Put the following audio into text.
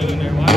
doing there. Why